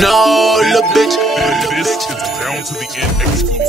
No, little bitch. And this is down to the end exclusive.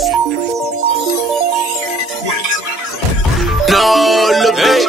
No, little bitch.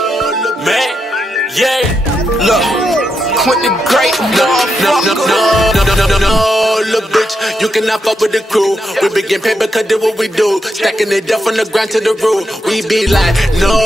Man, yeah. Look, Quentin the Great, no, no, no, no, no, no, no little bitch. You cannot fuck with the crew. We begin paper, cause do what we do. Stacking it up from the ground to the roof. We be like, no,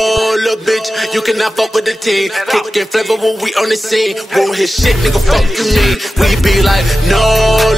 little bitch. You cannot fuck with the team. Kicking flavor when we on the scene. Won't hit shit, nigga, fuck you mean. We be like, no,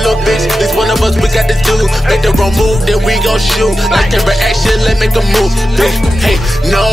little bitch. This one of us, we got to do. Make the wrong move, then we gon' shoot. Like camera action, let make a move. Bitch, hey, no,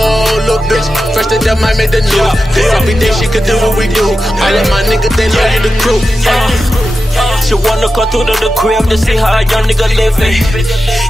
little bitch. Fresh to death might make the news. This every day she could do what we do. All of my niggas, they love the crew. She wanna come through to the crib to see how a young nigga living.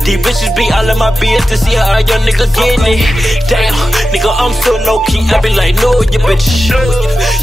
These bitches be all in my biz to see how a young nigga getting it. Damn, nigga, I'm so low key. I be like, no, you bitch.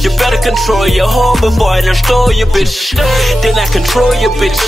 You better control your hoe before I destroy you, bitch. Then I control you, bitch.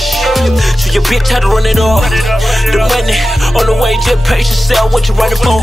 So your bitch had to run it off. The money on the way, just pace yourself. What you running for?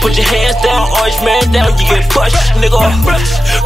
Put your hands down, orange man down, you get pushed, nigga.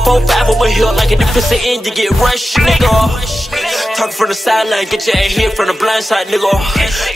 Four five over here like a defensive end, you get rushed, nigga. Talk from the sideline, get your ass hit from the blind side, nigga.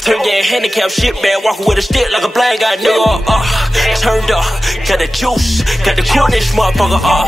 Turn your handicap shit, man. Walking with a stick like a blind guy, nigga. Uh, turned up, got the juice, got the cool in this motherfucker. Uh,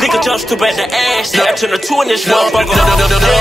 nigga jump stupid at the ass, I turn the two in this No, motherfucker. no, no, no, no,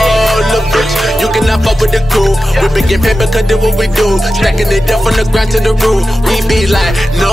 little bitch. You cannot fuck with the crew. We begin paper, cause do what we do. Stacking it up from the ground to the roof. We be like, no,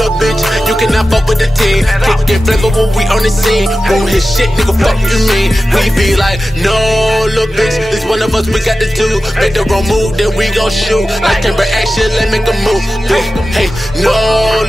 look, bitch. You cannot fuck with the team. Kicking flavor when we on the scene. Won't hit shit, nigga, fuck you mean. We be like, no, look, bitch. This one of us, we got to do. Make the wrong move, then we gon' shoot. Like camera action, let make a move. Bitch, hey, no,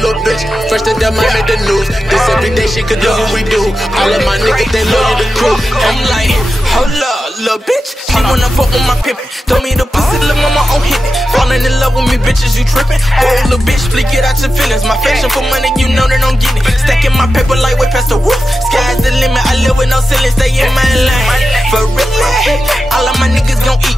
look, bitch. Fresh to death might make the news. This uh-huh. every day she could do what we do. All of my niggas, they love the uh-huh. crew. I'm like, hold up, little bitch. She uh-huh. wanna fuck with my pimpin'. Told me the pussy, little mama, on hit it. Falling in love with me, bitches, you trippin'. Oh, little bitch, split, get out your feelings. My fashion for money, you know that I'm getting it. Stacking my paper like way past the roof. Sky's the limit, I live with no ceiling, stay in my lane. For real, eh? all of my niggas gon' eat.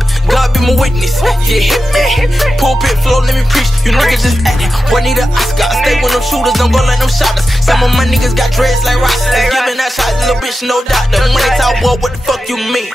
God be my witness. Yeah, hit me. Pulpit flow, let me preach. You niggas just acting. Boy, need a Oscar. I stay with them shooters, don't go like them shotters. Some of my niggas got dreads like rosters. Giving that shot, little bitch, no doubt. The money talk, boy, what the fuck you mean?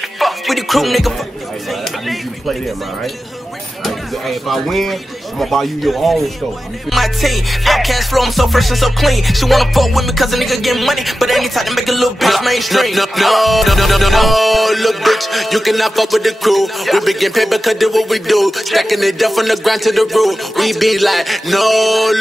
We the crew, nigga. Fuck. I need you to play them, alright? Hey, if I win, I'm gonna buy you your own store. My team, OutKast flow, I'm so fresh and so clean. She wanna fuck with me cause a nigga get money, but ain't time to make a little bitch mainstream. No, no, no, no, no, no, no, look, bitch, you cannot fuck with the crew. We begin paper, cause do what we do. Stacking it up from the ground to the roof. We be like, no,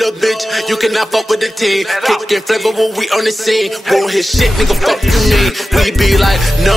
look, bitch, you cannot fuck with the team. Kicking flavor when we on the scene. Won't hit shit, nigga, fuck you mean. We be like, no,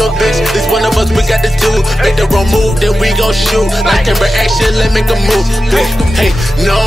look, bitch, this one of us, we got to do. Make the wrong move, then we gon' shoot. Like camera action, let make a move. Bitch, hey, no,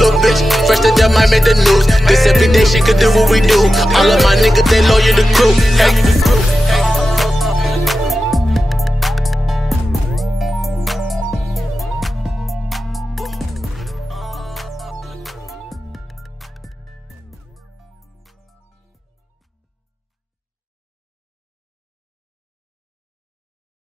look, bitch, fresh to death might make the news. This every day she could do what we do. All of my niggas, they loyal to the crew. Hey.